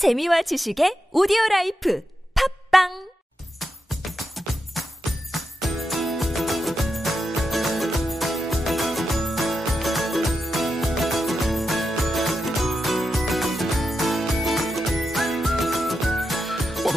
재미와 지식의 오디오 라이프. 팝빵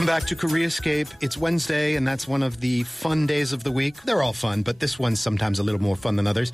Welcome back to Koreascape. It's Wednesday, and that's one of the fun days of the week. They're all fun, but this one's sometimes a little more fun than others.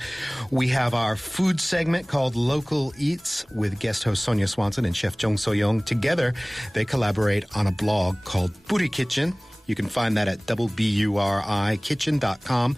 We have our food segment called Local Eats with guest host Sonja Swanson and chef Jung Seo-young. Together, they collaborate on a blog called Bburi Kitchen. You can find that at double-B-U-R-I kitchen.com.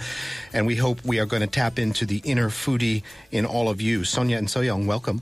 And we hope we are going to tap into the inner foodie in all of you. Sonja and Seo-young, welcome.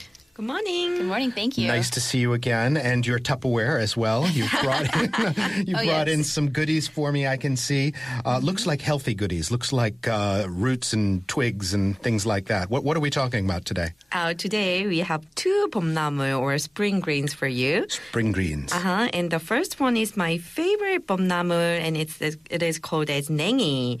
Good morning. Good morning. Thank you. Nice to see you again, and your Tupperware as well. You brought in, you oh, brought yes. in some goodies for me. I can see. Uh, looks like healthy goodies. Looks like uh, roots and twigs and things like that. What What are we talking about today? Uh, today we have two bomnamu or spring greens for you. Spring greens. Uh huh. And the first one is my favorite bomnamu, and it's it is called as nengi,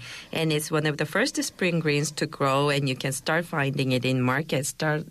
and it's one of the first spring greens to grow, and you can start finding it in markets. Start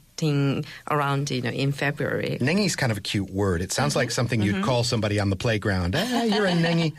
around you know in February. Nengi's kind of a cute word. It sounds Mm-hmm. like something you'd call somebody on the playground. Ah, you're a nengi.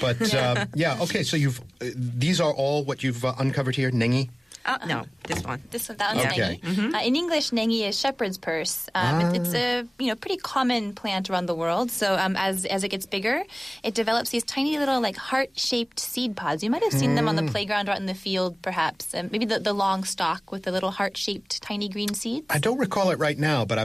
But uh, yeah, okay. So you've uh, these are all what you've uh, uncovered here. Nengi. Uh, no, this one. This one, that one's Okay. nengi. Uh, in English, nengi is shepherd's purse. Um, it- it's a you know pretty common plant around the world. So um, as as it gets bigger, it develops these tiny little like heart shaped seed pods. You might have seen them on the playground or out in the field, perhaps. Um, maybe the, the long stalk with the little heart shaped tiny green seeds. I don't recall it right now, but I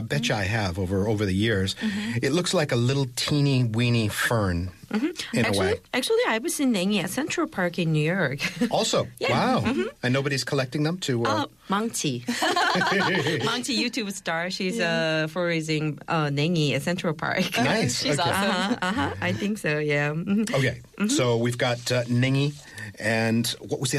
bet you I have over over the years. Mm-hmm. It looks like a little teeny weeny fern in a Mm-hmm. Actually, way. actually, I was in nengi at Central Park in New York. Also, wow. And nobody's collecting them to. Uh, Maangchi. Maangchi YouTube star. She's uh, foraging uh, nengi at Central Park. Nice. She's okay. awesome. Uh-huh, uh-huh. I think so, yeah. Mhm. Okay. So we've got uh, Nengi, and what was the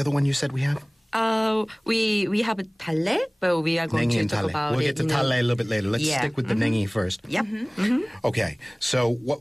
other one you said we have? Uh, we we have a talle, but we are going Nengi to talk Talle. about We'll it. get to you know. Talle a little bit later. Let's Yeah. stick with the mm-hmm. Nengi first. Yep. Mm-hmm. Mm-hmm. Okay. So what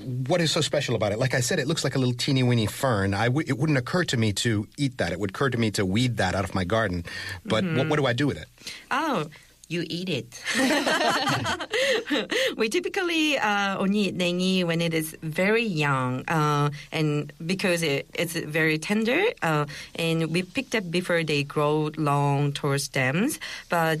what is so special about it? Like I said, it looks like a little teeny weeny fern. I w- it wouldn't occur to me to eat that. It would occur to me to weed that out of my garden. But what, what do I do with it? Oh, you eat it. we typically uh, only eat nengi when it is very young, uh, and because it, it's very tender, uh, and we pick them before they grow long tall stems. But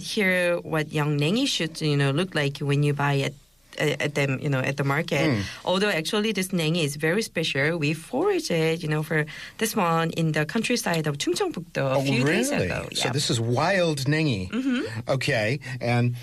here, what young nengi should you know look like when you buy it. At them, you know, at the market. Although actually this nengi is very special, we foraged it, you know, for this one in the countryside of Chungcheongbuk-do a few days ago. So this is wild Nengi. Mm-hmm. Okay. And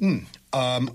mm, um,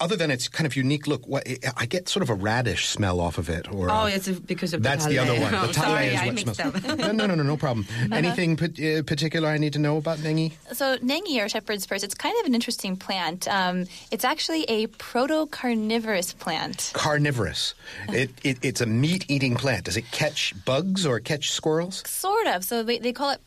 other than its kind of unique look, what, I get sort of a radish smell off of it. Or Oh, uh, it's because of That's the the other one. The Oh, sorry, is I what mixed smells. up. Uh-huh. no, no, no, no, no problem. Anything pa- uh, particular I need to know about Nengi? So nengi or shepherd's purse, it's kind of an interesting plant. Um, it's actually a proto-carnivorous plant. Carnivorous. It, it, it's a meat-eating plant. Does it catch bugs or catch squirrels? Sort of. So they, they call it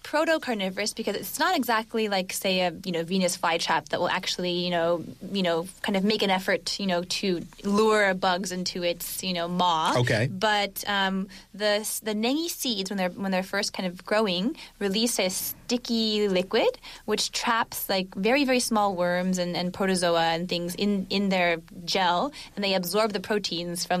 proto-carnivorous because it's not exactly like, say, a you know Venus flytrap that will actually you know you know kind of make an effort you know to lure bugs into its you know maw. Okay. But um, the the nengi seeds when they're when they're first kind of growing release a sticky liquid which traps like very very small worms and, and protozoa and things in in their gel and they absorb the proteins from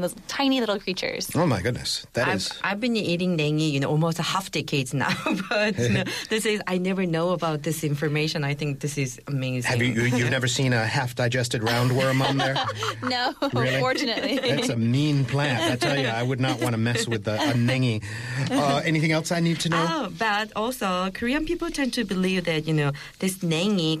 those tiny little creatures. Oh my goodness, that I've, is. I've been eating nengi, you know, almost a half decades now. but you know, this is I never know about this information. I think this is amazing. Have you, you you've never seen a half-digested roundworm on there? No, Really? fortunately. That's a mean plant. I tell you, I would not want to mess with a, a nengi. Uh, anything else I need to know? Oh, but also Korean people tend to believe that you know this nengi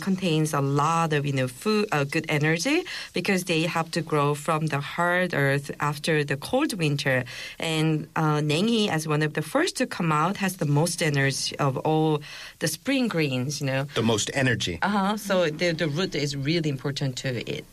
contains a lot of you know food, uh, good energy because they have to grow from the hard earth after the cold winter. And uh, nengi, as one of the first to come out, has the most energy of all the spring greens. You know. The most energy. Uh huh. So the the root is really important to it.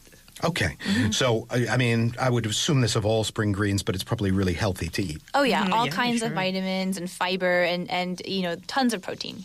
Okay. Mm-hmm. So, I, I mean, I would assume this of all spring greens, but it's probably really healthy to eat. Oh yeah, Mhm, all yeah, kinds of vitamins and fiber and and you know tons of protein.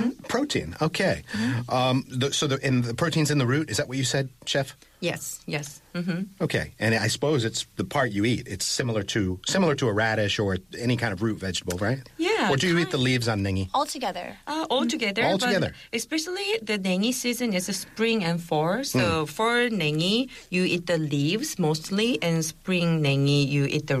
Protein. Okay. Um, the, so, the, and the protein's in the root. Is that what you said, Chef? Yes, yes. Mm-hmm. Okay, and I suppose it's the part you eat. It's similar to similar to a radish or any kind of root vegetable, right? Yeah, Or do you eat the leaves on nengi? All together. Uh, all together. All together. Especially the nengi season is spring and fall. So Hmm. for nengi, you eat the leaves mostly, and spring nengi, you eat the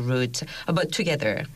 root, uh, but together.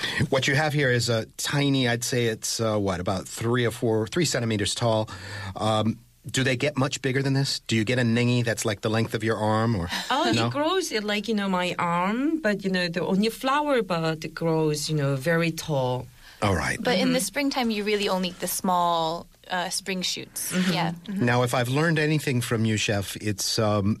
What you have here is a tiny. I'd say it's uh, what about three or four, three centimeters tall. Um, do they get much bigger than this? Do you get a nengi that's like the length of your arm, or Oh, no? it grows like you know my arm, but you know the only flower bud grows you know very tall. All right. But in the springtime, you really only eat the small uh, spring shoots. Yeah. Now, if I've learned anything from you, chef, it's um,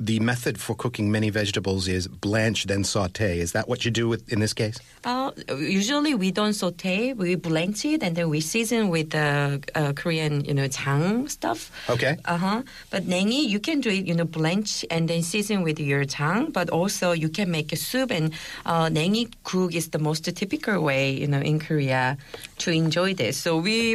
the method for cooking many vegetables is blanch then saute. Is that what you do with in this case? Uh, usually we don't saute, we blanch it and then we season with the uh, Korean, you know, jang stuff. Okay. Uh huh. But nengi, you can do it, you know, blanch and then season with your jang. But also you can make a soup and uh, nengi guk is the most typical way, you know, in Korea to enjoy this. So we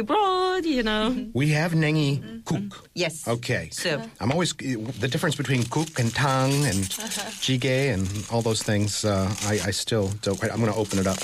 brought, you know, We have nengi guk. yes. Okay. So I'm always the difference between guk and tang and jjigae and all those things. Uh, I, I still don't quite. I'm going to open it up.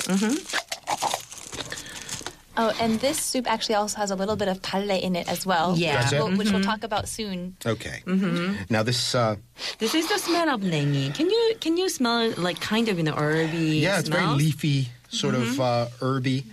Oh, and this soup actually also has a little bit of talle in it as well. Yeah. That's it? Which we'll- Which we'll talk about soon. Okay. Now this. Uh, this is the smell of nengi. Can you can you smell like kind of you know herby? yeah, it's very leafy, sort of uh, herby.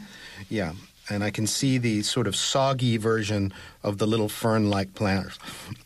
Yeah. And I can see the sort of soggy version of the little fern-like plants.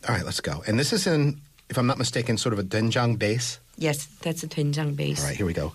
All right, let's go. And this is in, if I'm not mistaken, sort of a doenjang base. Yes, that's a doenjang base. All right, here we go.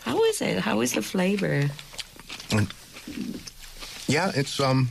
How is it? How is the flavor? Yeah, it's um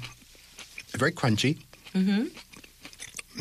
very crunchy. Mm-hmm.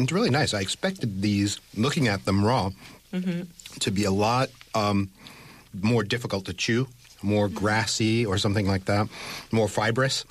It's really nice. I expected these, looking at them raw, to be a lot um, more difficult to chew, more grassy or something like that, more fibrous.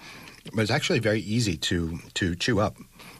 But it's actually very easy to to chew up.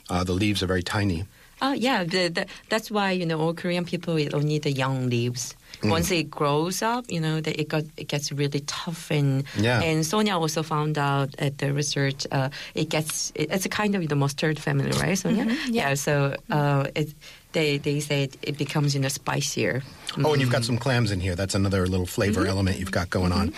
Uh, the leaves are very tiny. Oh yeah, the, the, that's why you know all Korean people eat only the young leaves. Mm. Once it grows up, you know, that it got it gets really tough and Yeah. and Sonja also found out at the research uh, it gets it, it's a kind of the mustard family, right, Sonja? Mm-hmm. yeah. So uh, it they they say it becomes you know spicier. Oh, and you've got some clams in here. That's another little flavor Mm-hmm. element you've got going on.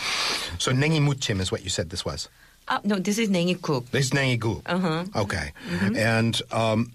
So nengi muchim is what you said this was. Uh, no, this is nengi guk. This is nengi gu. Uh-huh. Okay. And um,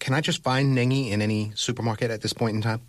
can I just find nengi in any supermarket at this point in time?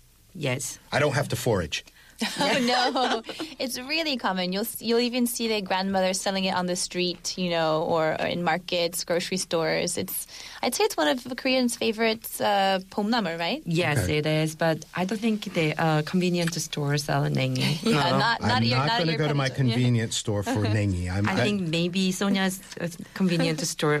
Yes. I don't have to forage. Oh no, it's really common. You'll you'll even see their grandmothers selling it on the street, you know, or, or in markets, grocery stores. It's I'd say it's one of Koreans' favorites, uh, pomnamer, right? Yes, Okay. it is, but I don't think the uh, convenience stores sell nengi. Yeah, No. not not I'm your, not not going to go to my pension. Yeah. convenience store for nengi. I'm, I think maybe Sonja's uh, convenience store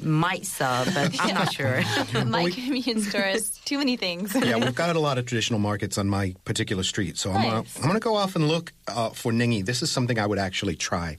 might sell, but I'm not sure. My convenience store has too many things. yeah, we've got a lot of traditional markets on my particular street, so I'm gonna, I'm going to go off and look uh, for nengi. This is something I would actually try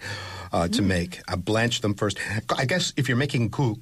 uh, Mm. to make. I blanch them first. I guess if you're making guk,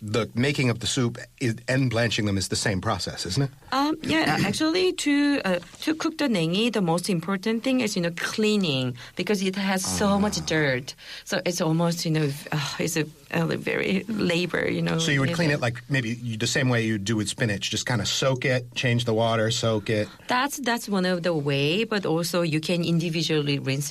the making of the soup is, and blanching them is the same process, isn't it? Um, yeah, actually, to uh, to cook the nengi, the most important thing is you know cleaning because it has so much dirt. So it's almost you know uh, it's a, a very labor. You know. So you would clean it like maybe you, the same way you do with spinach, just kind of soak it, change the water, soak it. That's that's one of the way, but also you can individually rinse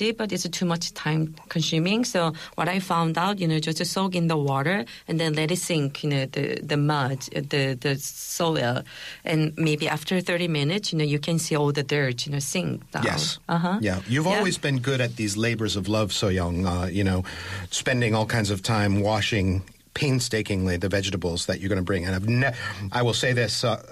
it, but it's too much time consuming. So what I found out, you know, just to soak in the water and then let it sink, you know, the the mud, the the soil, and maybe after 30 minutes, you know, you can see all the dirt, you know, sink down. Yes. Uh huh. Yeah. You've Yeah. always been good at these labors of love, Seo-young. Uh, you know, spending all kinds of time washing painstakingly the vegetables that you're going to bring. And I've ne- I will say this, uh,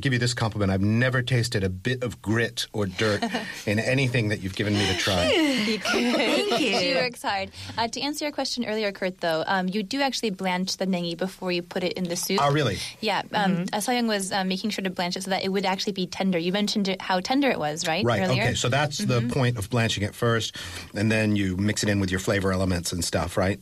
give you this compliment. I've never tasted a bit of grit or dirt in anything that you've given me to try. Thank you. She works hard. Uh, to answer your question earlier, Kurt, though, um, you do actually blanch the nengi before you put it in the soup. Oh, really? Yeah, um, uh, Seo-young was uh, making sure to blanch it so that it would actually be tender. You mentioned it, how tender it was, right? Right. Earlier? Okay. So that's the point of blanching it first, and then you mix it in with your flavor elements and stuff, right?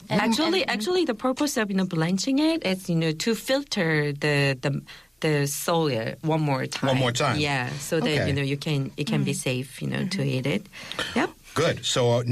Actually, actually, the purpose of you know blanching it is you know to filter the the the soil one more time. One more time. Yeah, so that Okay. you know you can it can be mm-hmm. safe you know to mm-hmm. eat it. Yep. Good. So uh,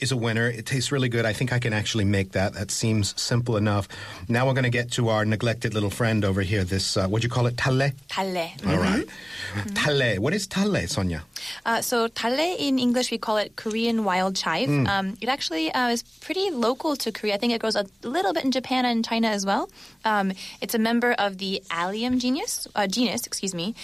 is a winner. It tastes really good. I think I can actually make that. That seems simple enough. Now we're going to get to our neglected little friend over here. This, uh, what do you call it? Talle? Talle. All right. mm-hmm. Mm-hmm. Talle. What is talle, Sonja? Uh, so talle in English, we call it Korean wild chive. Mm. Um, it actually uh, is pretty local to Korea. I think it grows a little bit in Japan and China as well. Um, it's a member of the Allium genus, uh, genus, excuse me,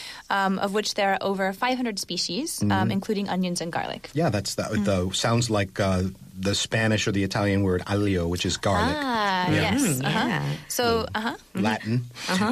um, of which there are over 500 species, mm. including onions and garlic. Yeah, that's that. The sounds like uh, the Spanish or the Italian word aglio, which is garlic. Ah, Yeah. yes. Mm, uh-huh. yeah. So, uh-huh. Latin.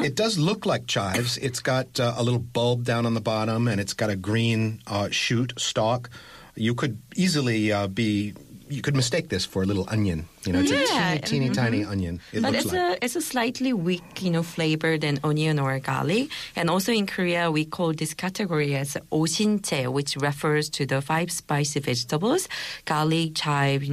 It does look like chives. It's got uh, a little bulb down on the bottom, and it's got a green uh, shoot stalk. You could easily uh, be. You could mistake this for a little onion. You know, it's Yeah, a teeny, teeny, tiny onion. It But it's like. a it's a slightly weak, you know, flavor than onion or garlic. And also in Korea, we call this category as oshinche, which refers to the five spicy vegetables: garlic, chive, you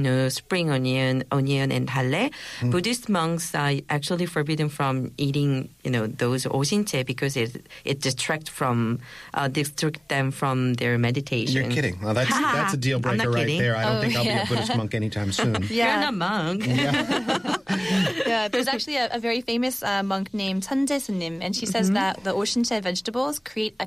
know, spring onion, onion, and dalle. Hmm. Buddhist monks are actually forbidden from eating, you know, those oshinche because it it distract from uh, distract them from their meditation. You're kidding. Well, that's that's a deal breaker right kidding. there. I don't Oh, think I'll yeah. be a Buddhist monk anytime soon. You're not monk. yeah, there's actually a, a very famous uh, monk named Seonjae Sunim, and she Mm-hmm. says that the oshinche vegetables create a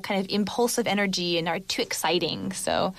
kind of impulsive energy and are too exciting. So,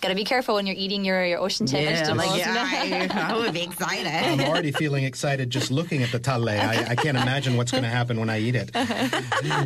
gotta be careful when you're eating your your oshinche vegetables. like, you know? yeah, I, I would be excited. I'm already feeling excited just looking at the talle. I, I can't imagine what's going to happen when I eat it.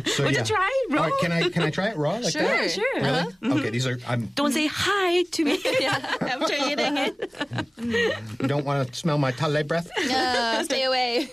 So, Would you try it raw? All right, can I can I try it raw like Sure, that? sure. Really? Okay, these are. I'm, Don't say hi to me after eating it. you don't want to smell my talle breath. Uh, stay away.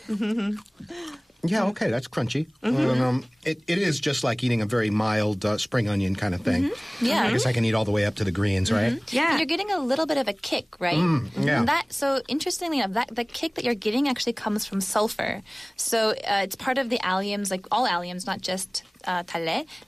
Yeah, okay, that's crunchy. Mm-hmm. Um, it, it is just like eating a very mild uh, spring onion kind of thing. Yeah. I guess I can eat all the way up to the greens, right? Mm-hmm. Yeah. You're getting a little bit of a kick, right? yeah. And that so interestingly enough, that the kick that you're getting actually comes from sulfur. So uh, it's part of the alliums, like all alliums, not just uh.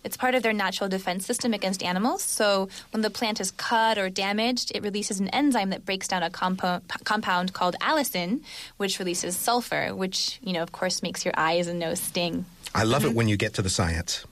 It's part of their natural defense system against animals. So when the plant is cut or damaged, it releases an enzyme that breaks down a compo- compound called allicin, which releases sulfur, which you know, of course, makes your eyes and nose sting. I love Mm-hmm. it when you get to the science.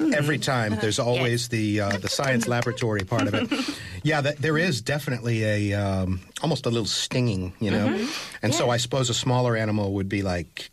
Every time, there's always the uh, the science laboratory part of it. Yeah, that, there is definitely a um, almost a little stinging, you know. Mm-hmm. And so I suppose a smaller animal would be like,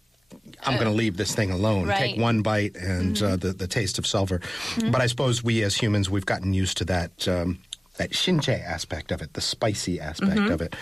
I'm going to leave this thing alone. Right. Take one bite and uh, the the taste of sulfur. But I suppose we as humans we've gotten used to that. Um, that shinche aspect of it, the spicy aspect of it.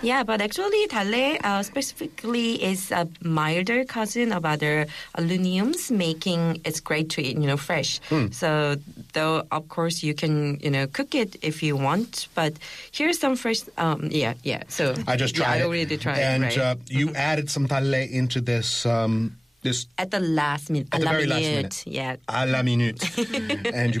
Yeah, but actually, dalle uh, specifically is a milder cousin of other alliums, making it's great to eat, you know, fresh. So, though of course you can, you know, cook it if you want, but here's some fresh. Um, yeah, yeah. So I just yeah, tried I it, already tried and it. Right? uh, you added some talle into this um, this at the last minute, At the very last minute, minute. Yeah. a la minute, and you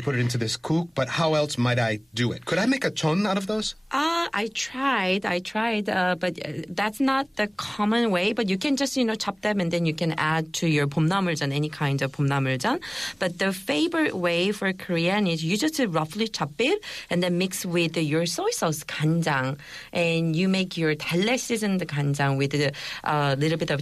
put it into this guk. But how else might I do it? Could I make a chon out of those? Uh, I tried, I tried, uh, but uh, that's not the common way. But you can just, you know, chop them and then you can add to your 봄나물전, any kind of 봄나물전. But the favorite way for Korean is you just roughly chop it and then mix with your soy sauce 간장. And you make your 달래 seasoned 간장 with a uh, little bit of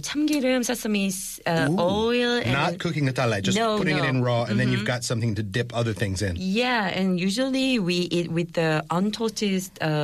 참기름, sesame uh, oil. And Not cooking the talle, just No, putting it no. Mm-hmm. in raw, and then you've got something to dip other things in. Yeah, and usually we eat with the untoasted uh,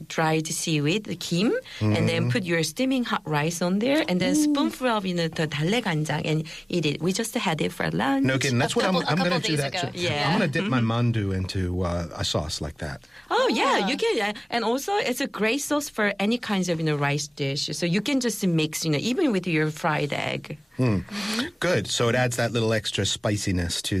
dried seaweed, the kim, and Mm-hmm. then put your steaming hot rice on there, and then spoonful of you know the dalle ganjang and eat it. We just had it for lunch. No kidding. That's what couple- I'm, a I'm going to do. That. ago. too. Yeah. I'm going to dip my mandu into uh, a sauce like that. Oh yeah, you can, yeah. and also it's a great sauce for any kinds of you know rice dish. So you can just mix, you know, even with your fried egg. Mm. Mm-hmm. Good. So it adds that little extra spiciness to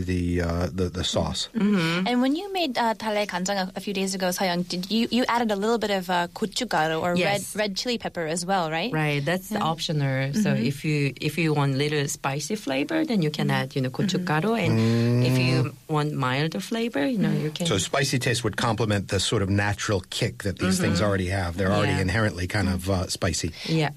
the uh, the, the, sauce. Mm-hmm. And when you made uh, talle kanjang a few days ago, Seo-young, did you you added a little bit of uh, gochugaru or yes. red red chili pepper as well, right? Right. That's yeah. optional. So mm-hmm. if you if you want little spicy flavor, then you can mm-hmm. add you know gochugaru, mm-hmm. and mm. if you mm. want milder flavor, you know you can. So spicy taste would complement the sort of natural kick that these mm-hmm. things already have. They're yeah. already inherently kind of uh, spicy. Yeah.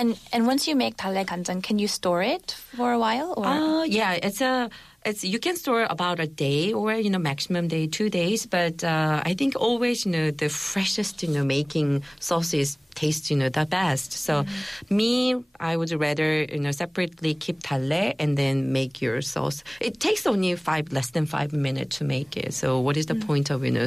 And and once you make talle kanjang, can you store it? For a while? Or Uh, yeah, it's a. It's you can store about a day or you know maximum day two days, but uh, I think always you know the freshest you know making sauce is taste you know the best. So me, I would rather you know separately keep talle and then make your sauce. It takes only five less than five minutes to make it. So what is the point of you know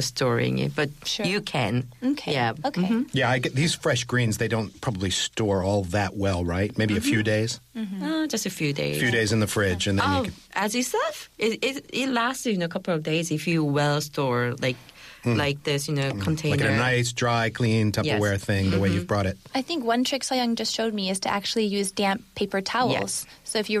storing it? But Sure. you can. Okay. Yeah. Okay. Mhm. Yeah, I get these fresh greens. They don't probably store all that well, right? Maybe a few days, Uh, just a few days. a few days in the fridge, and then Oh, you can. as you said, it, it it lasts you know a couple of days if you well store like like this you know container. Hmm. Like in a nice, dry, clean Tupperware thing, the way you've brought it. I think one trick Seo-young just showed me is to actually use damp paper towels. Yes. So if you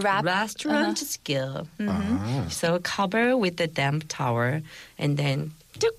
wrap restaurant Uh-huh. skill. Ah. So cover with the damp towel and then tuk.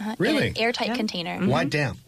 uh, Really? in an airtight Yeah. container. Why damp?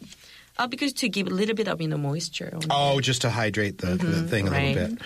Uh, because to give a little bit of you know moisture. Oh, just to hydrate the, the thing a right. little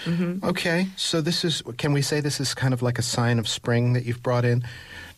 bit. Okay, so this is, can we say this is kind of like a sign of spring that you've brought in?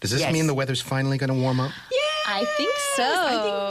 Does this Yes. mean the weather's finally going to warm up? I think so.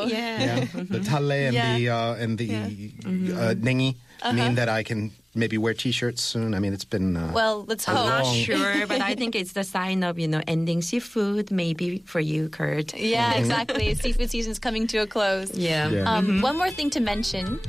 yeah. Yeah. the talle and Yeah. the, uh, and the uh, nengi mean that I can maybe wear t-shirts soon. I mean, it's been. Uh, Well, let's hope. I'm not sure, but I think it's the sign of you know ending seafood maybe for you, Kurt. Yeah, exactly. Seafood season's coming to a close. Yeah. Yeah. Um, One more thing to mention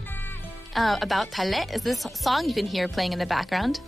uh, about Talle is this song you can hear playing in the background.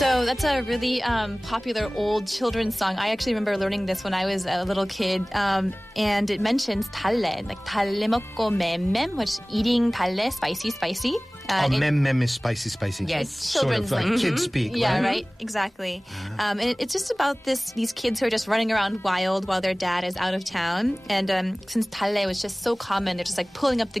So that's a really um, popular old children's song. I actually remember learning this when I was a little kid, um, and it mentions talle, like talle 먹고 맴맴, which eating talle, spicy, spicy. Uh, oh, it- mem mem is spicy, spicy. Yes. Sort of Children's like like- kid speak. Yeah, right? right. Exactly. Um, and it, it's just about this these kids who are just running around wild while their dad is out of town. And um, since talle was just so common, they're just like pulling up the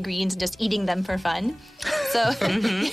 greens and just eating them for fun. So Oh,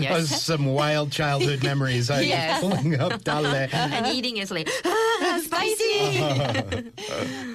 Yes. some wild childhood memories. I Yes. pulling up dalle. and eating is like ah, spicy.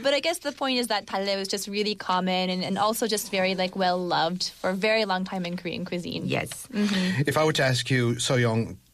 But I guess the point is that talle was just really common and, and also just very like well loved for a very long time in Korean cuisine. yes. If I were to ask you,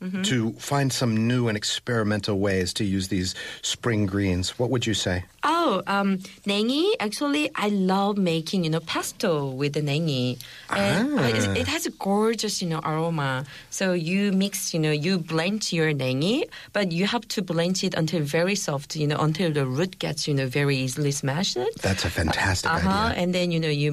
Seo-young, to find some new and experimental ways to use these spring greens, what would you say? Oh, um, nengi. Actually, I love making you know pesto with the nengi, and Ah. it, it has a gorgeous you know aroma. So you mix, you know, you blend your nengi, but you have to blend it until very soft, you know, until the root gets you know very easily smashed. That's a fantastic Uh huh. idea. And then you know you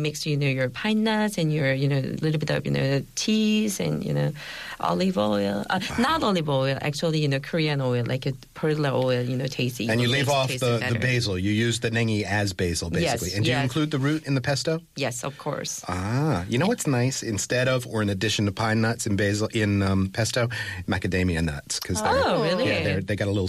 mix you know your pine nuts and your you know a little bit of you know cheese and you know olive oil. Uh, not olive oil, actually you know Korean oil like a perilla oil. You know, tasty. And you leave off the, the basil. You use the nengi as basil, basically. Yes, and do you include the root in the pesto? Yes, of course. Ah, you know what's nice? Instead of or in addition to pine nuts and basil in um, pesto, macadamia nuts because Oh, really? yeah, they're, they got a little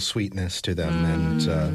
sweetness to them. And uh,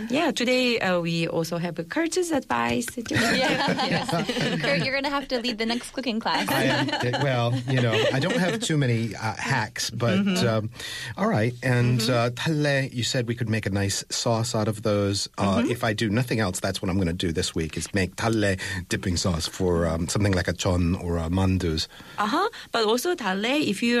Yeah, today uh, we also have a Kurt's advice. Yeah. you're, you're going to have to lead the next cooking class. I am, well, you know, I don't have too many uh, hacks, but Mm-hmm. um, all right. And uh, talle, you said we could make a nice sauce out of those. Uh, Mm-hmm. If I do nothing else, that's what I'm going to do this week: is make talle dipping sauce for um, something like a chon or a mandus. Uh huh. But also dalle, if you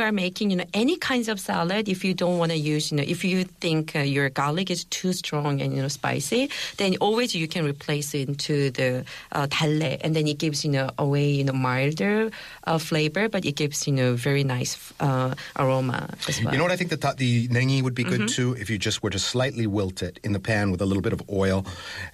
are making you know any kinds of salad, if you don't want to use you know if you think uh, your garlic is too strong and you know spicy, then always you can replace it into the uh, dalle, and then it gives you know away you know milder uh, flavor, but it gives you know very nice uh, aroma as well. You know what I think the ta- the nengi would be good Mm-hmm. too if you just were to slightly wilt it in the pan with a little bit of oil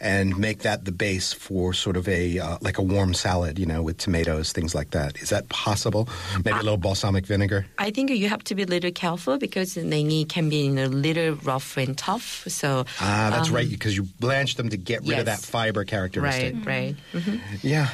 and make that the base for sort of a uh, like a warm salad, you know, with tomatoes, things like that. Is that possible? Maybe a little balsamic vinegar. I think you have to be a little careful because the nengi can be you know, a little rough and tough. So Ah, that's um, right, because you blanch them to get rid of that fiber characteristic. Right, right. Mm-hmm. Mm-hmm. Yeah.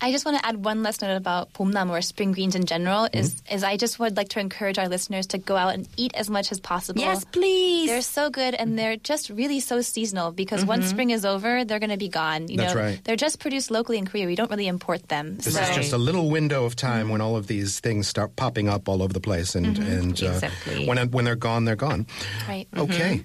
I just want to add one last note about pomnam or spring greens in general. Mm-hmm. Is is I just would like to encourage our listeners to go out and eat as much as possible. Yes, please. They're so good and mm-hmm. they're just really so seasonal because once mm-hmm. spring is over, they're going to be gone. You That's know, right. they're just produced locally in Korea. We don't really import them. This so is just a little window of time when all of these things start popping up all over the place, and and uh, Exactly. when when they're gone, they're gone. right. Okay,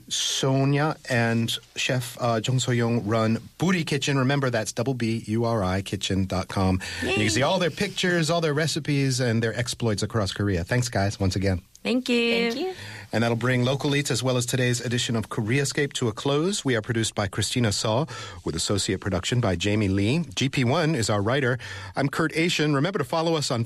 Sonja and Chef uh, Jung Seo-young run Bburi Kitchen. Remember, that's double B U R I kitchen.com. And you can see all their pictures, all their recipes, and their exploits across Korea. Thanks, guys, once again. Thank you. Thank you. And that'll bring local eats as well as today's edition of Koreascape to a close. We are produced by Christina Saw with associate production by Jamie Lee. GP1 is our writer. I'm Kurt Achin. Remember to follow us on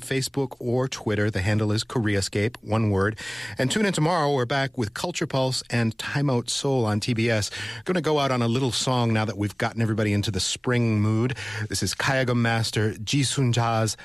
Facebook or Twitter. The handle is Koreascape, one word. And tune in tomorrow. We're back with Culture Pulse and Time Out Seoul on TBS. Going to go out on a little song now that we've gotten everybody into the spring mood. This is Kayagum master Ji Sun Ja's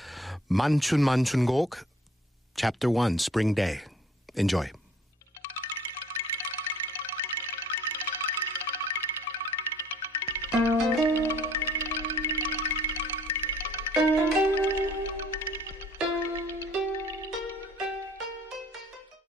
Manchun Manchun Gok, Chapter 1, Spring Day. Enjoy.